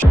Good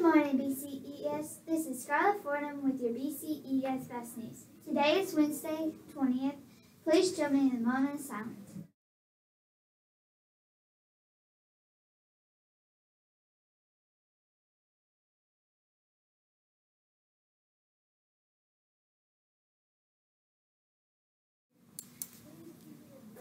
morning, BCES. This is Scarlett Fordham with your BCES Best News. Today is Wednesday, 20th. Please join me in a moment of silence.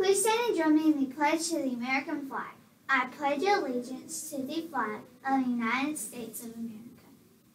Please stand and join me in the pledge to the American flag. I pledge allegiance to the flag of the United States of America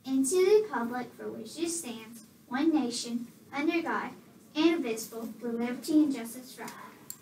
and to the republic for which it stands, one nation, under God, indivisible, with liberty and justice for all.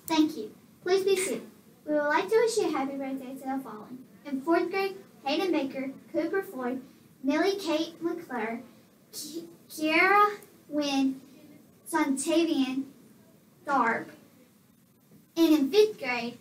Thank you. Please be seated. We would like to wish you a happy birthday to the following. In fourth grade, Hayden Baker, Cooper Floyd, Millie Kate McClure, Ki- Kiara Wynn, Santavian Tharp, fifth grade,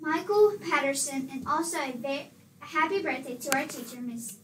Michael Patterson, and also a, very, happy birthday to our teacher, Miss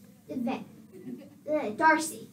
Darcy.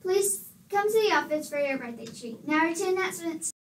Please come to the office for your birthday treat. Now, our two announcements.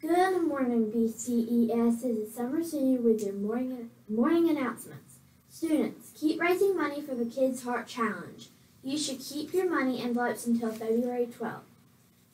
Good morning, BCES. This is Summer Senior with your morning, morning announcements. Students, keep raising money for the Kids Heart Challenge. You should keep your money envelopes until February 12th.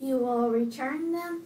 You will return them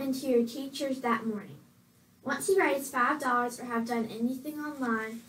into your teachers that morning. Once you raise $5 or have done anything online,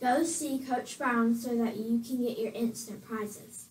go see Coach Brown so that you can get your instant prizes.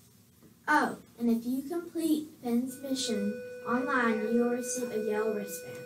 Oh, and if you complete Finn's mission online, you will receive a yellow wristband.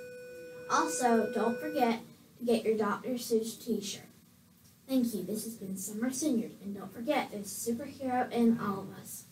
Also, don't forget to get your Dr. Seuss t-shirt. Thank you. This has been Summer Seniors, and don't forget there's a superhero in all of us.